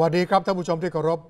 วัสดีครับท่านผู้ชมที่เคารพ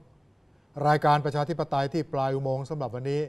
รายการประชาธิปไตยที่ปลายอุโมงค์สำหรับวันนี้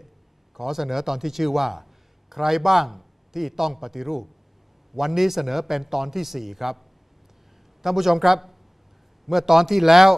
ขอเสนอตอนที่ชื่อว่า ใครบ้างที่ต้องปฏิรูป วันนี้เสนอเป็นตอนที่ 4 ครับท่านผู้ชมครับ เมื่อตอนที่แล้ว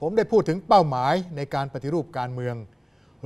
ผมได้พูดถึงเป้าหมายในการปฏิรูปการเมือง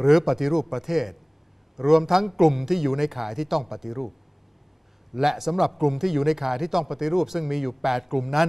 หรือปฏิรูปประเทศ รวมทั้งกลุ่มที่อยู่ในข่ายที่ต้องปฏิรูป และสำหรับกลุ่มที่อยู่ในข่ายที่ต้องปฏิรูป ซึ่งมีอยู่ 8 กลุ่มนั้น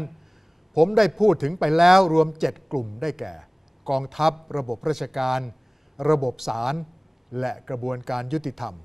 ผมได้พูดถึงไปแล้วรวม 7 กลุ่มได้แก่ กองทัพ ระบบราชการ ระบบศาลและกระบวนการยุติธรรม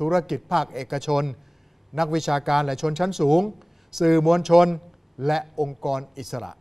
ธุรกิจภาคเอกชน นักวิชาการและชนชั้นสูง สื่อมวลชน และองค์กรอิสระ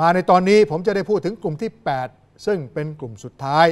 มาในตอนนี้ผมจะได้พูดถึงกลุ่มที่ 8 ซึ่งเป็นกลุ่มสุดท้าย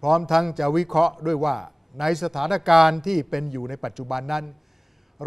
พร้อมทั้งจะวิเคราะห์ด้วยว่าในสถานการณ์ที่เป็นอยู่ในปัจจุบันนั้น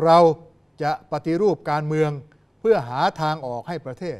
เราจะปฏิรูปการเมือง เพื่อหาทางออกให้ประเทศ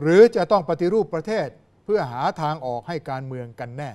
หรือจะต้องปฏิรูปประเทศเพื่อหาทางออกให้การเมืองกันแน่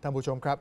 ท่านผู้ชมครับ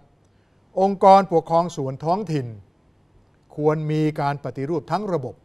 องค์กรปกครองส่วนท้องถิ่น ควรมีการปฏิรูปทั้งระบบ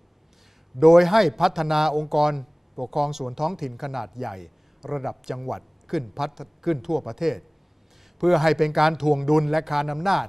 โดยให้พัฒนาองค์กรปกครองส่วนท้องถิ่นขนาดใหญ่ ระดับจังหวัดขึ้นพัฒขึ้นทั่วประเทศ เพื่อให้เป็นการทวงดุลและคานอำนาจ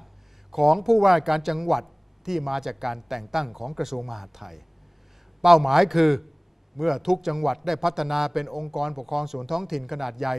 ของผู้ว่าการจังหวัดที่มาจากการแต่งตั้งของกระทรวงมหาดไทย เป้าหมายคือเมื่อทุกจังหวัดได้พัฒนาเป็นองค์กรปกครองส่วนท้องถิ่นขนาดใหญ่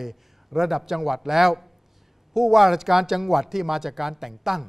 ระดับจังหวัดแล้ว ผู้ว่าราชการจังหวัดที่มาจากการแต่งตั้ง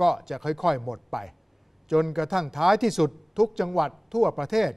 ก็จะค่อยๆหมดไป จนกระทั่งท้ายที่สุดทุกจังหวัดทั่วประเทศ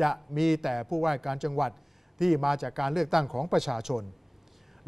จะมีแต่ผู้ว่าการจังหวัดที่มาจากการเลือกตั้งของประชาชน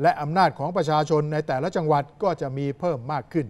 และอำนาจของประชาชนในแต่ละจังหวัดก็จะมีเพิ่มมากขึ้น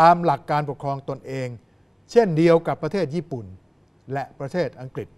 ตามหลักการปกครองตนเอง เช่นเดียวกับประเทศญี่ปุ่น และประเทศอังกฤษ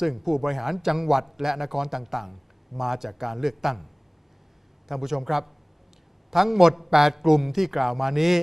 ซึ่งผู้บริหารจังหวัดและนครต่างๆ มาจากการเลือกตั้ง ท่านผู้ชมครับ ทั้งหมด 8 กลุ่มที่กล่าวมานี้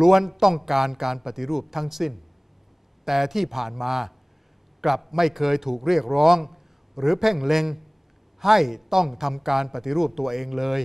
ล้วนต้องการการปฏิรูปทั้งสิ้น แต่ที่ผ่านมากลับไม่เคยถูกเรียกร้อง หรือเพ่งเล็งให้ต้องทำการปฏิรูปตัวเองเลย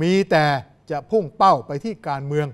มีแต่จะพุ่งเป้าไปที่การเมือง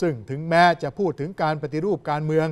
ซึ่งถึงแม้จะพูดถึงการปฏิรูปการเมือง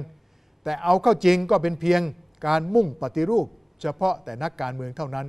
แต่เอาเข้าจริงก็เป็นเพียง การมุ่งปฏิรูป เฉพาะแต่นักการเมืองเท่านั้น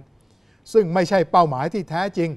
ซึ่งไม่ใช่เป้าหมายที่แท้จริง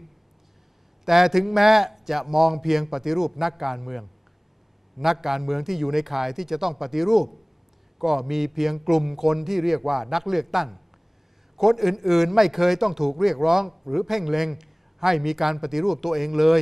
แต่ถึงแม้จะมองเพียงปฏิรูปนักการเมือง นักการเมืองที่อยู่ในข่ายที่จะต้องปฏิรูป ก็มีเพียงกลุ่มคนที่เรียกว่านักเลือกตั้ง คนอื่นๆไม่เคยต้องถูกเรียกร้อง หรือเพ่งเล็งให้มีการปฏิรูปตัวเองเลย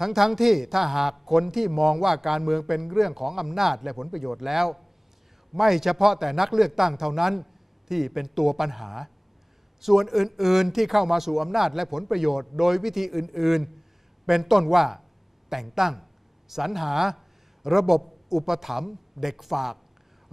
ทั้งๆทที่ถ้าหากคนที่มองว่าการเมืองเป็นเรื่องของอำนาจและผลประโยชน์แล้ว ไม่เฉพาะแต่นักเลือกตั้งเท่านั้นที่เป็นตัวปัญหา ส่วนอื่นๆที่เข้ามาสู่อำนาจและผลประโยชน์ โดยวิธีอื่นๆ เป็นต้นว่าแต่งตั้ง สรรหา ระบบอุปถัมภ์เด็กฝาก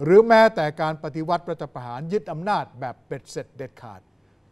หรือแม้แต่การปฏิวัติรัฐประหารยึดอำนาจแบบเป็ดเสร็จเด็ดขาด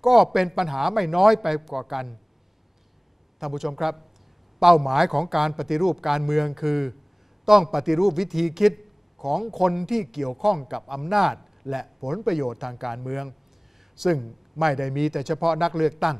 ก็เป็นปัญหาไม่น้อยไปกว่ากันท่านผู้ชมครับ เป้าหมายของการปฏิรูปการเมืองคือ ต้องปฏิรูปวิธีคิด ของคนที่เกี่ยวข้องกับอำนาจ และผลประโยชน์ทางการเมือง ซึ่งไม่ได้มีแต่เฉพาะนักเลือกตั้ง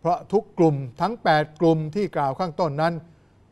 เพราะทุกกลุ่มทั้ง 8 กลุ่มที่กล่าวข้างต้นนั้น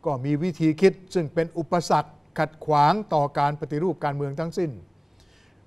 ก็มีวิธีคิดซึ่งเป็นอุปสรรคขัดขวางต่อการปฏิรูปการเมืองทั้งสิ้น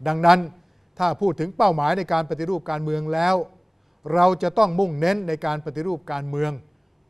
ดังนั้นถ้าพูดถึงเป้าหมายในการปฏิรูปการเมืองแล้ว เราจะต้องมุ่งเน้นในการปฏิรูปการเมือง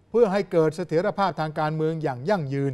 เพื่อให้เกิดเสถียรภาพทางการเมืองอย่างยั่งยืน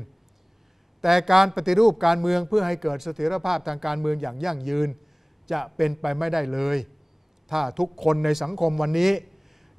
แต่การปฏิรูปการเมืองเพื่อให้เกิดเสถียรภาพทางการเมืองอย่างยั่งยืน จะเป็นไปไม่ได้เลย ถ้าทุกคนในสังคมวันนี้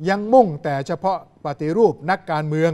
ยังมุ่งแต่เฉพาะปฏิรูปนักการเมือง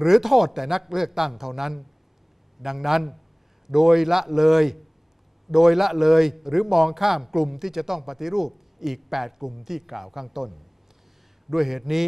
หรือโทษแต่นักเลือกตั้งเท่านั้น ดังนั้นโดยละเลย โดยละเลยหรือมองข้ามกลุ่มที่จะต้องปฏิรูปอีก 8 กลุ่มที่กล่าวข้างต้น ด้วยเหตุนี้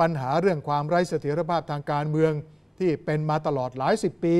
ปัญหาเรื่องความไร้เสถียรภาพทางการเมืองที่เป็นมาตลอดหลายสิบปี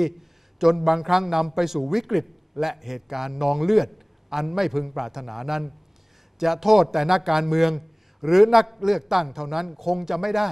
จนบางครั้งนำไปสู่วิกฤตและเหตุการณ์นองเลือด อันไม่พึงปรารถนานั้น จะโทษแต่นักการเมือง หรือนักเลือกตั้งเท่านั้นคงจะไม่ได้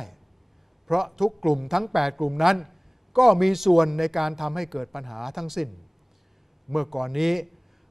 เพราะทุกกลุ่มทั้ง 8 กลุ่มนั้น ก็มีส่วนในการทำให้เกิดปัญหาทั้งสิ้น เมื่อก่อนนี้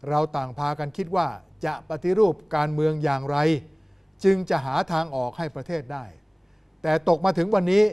เราต่างพากันคิดว่าจะปฏิรูปการเมืองอย่างไร จึงจะหาทางออกให้ประเทศได้ แต่ตกมาถึงวันนี้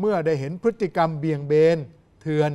เมื่อได้เห็นพฤติกรรมเบี่ยงเบน เถื่อน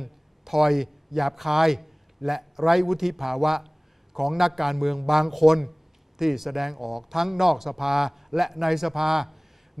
ถอย หยาบคาย และไร้วุฒิภาวะของนักการเมืองบางคนที่แสดงออกทั้งนอกสภาและในสภา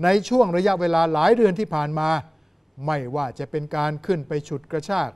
ในช่วงระยะเวลาหลายเดือนที่ผ่านมา ไม่ว่าจะเป็นการขึ้นไปฉุดกระชาก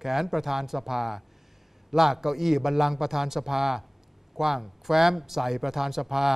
แขนประธานสภา ลากเก้าอี้บัลลังก์ประธานสภาคว้างแฟ้มใส่ประธานสภา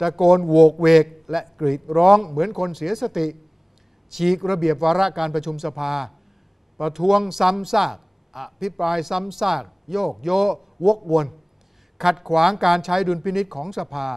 ตะโกนโวกเวกและกรีดร้องเหมือนคนเสียสติ ฉีกระเบียบวาระการประชุมสภา ประท้วงซ้ำซาก อภิปรายซ้ำซากโยกโยวกวน ขัดขวางการใช้ดุลพินิษของสภา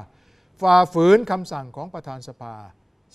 ฝ่าฝืนคำสั่งของประธานสภา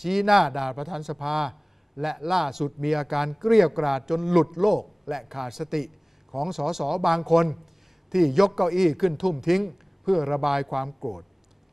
ชี้หน้าด่าประธานสภา และล่าสุดมีอาการเกลี้ยวกราดจนหลุดโลกและขาดสติของสสบางคน ที่ยกเก้าอี้ขึ้นทุ่มทิ้ง เพื่อระบายความโกรธ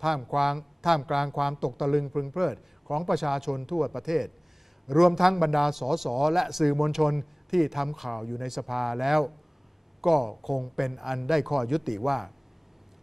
ท่ามกลางท่ามกลางความตกตะลึงพึงเพลิดของประชาชนทั่วประเทศ รวมทั้งบรรดาสสและสื่อมวลชน ที่ทำข่าวอยู่ในสภาแล้ว ก็คงเป็นอันได้ข้อยุติว่า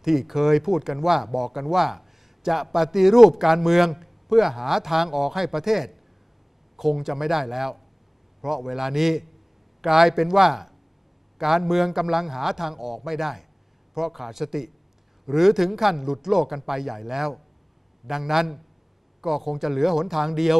ที่เคยพูดกันว่าบอกกันว่า จะปฏิรูปการเมืองเพื่อหาทางออกให้ประเทศ คงจะไม่ได้แล้ว เพราะเวลานี้กลายเป็นว่าการเมืองกำลังหาทางออกไม่ได้ เพราะขาดสติ หรือถึงขั้นหลุดโลกกันไปใหญ่แล้ว ดังนั้นก็คงจะเหลือหนทางเดียว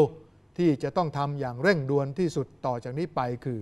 ที่จะต้องทำอย่างเร่งด่วนที่สุดต่อจากนี้ไปคือ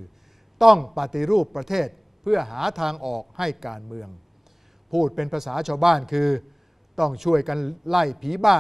ต้องปฏิรูปประเทศเพื่อหาทางออกให้การเมือง พูดเป็นภาษาชาวบ้านคือ ต้องช่วยกันไล่ผีบ้า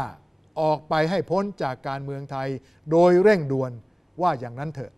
ออกไปให้พ้นจากการเมืองไทย โดยเร่งด่วนว่าอย่างนั้นเถอะ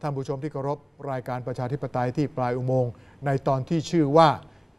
ท่านผู้ชมที่เคารพรายการประชาธิปไตยที่ปลายอุโมงค์ในตอนที่ชื่อว่า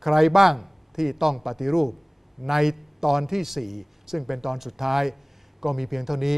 ใครบ้างที่ต้องปฏิรูปในตอนที่ 4 ซึ่งเป็นตอนสุดท้ายก็มีเพียงเท่านี้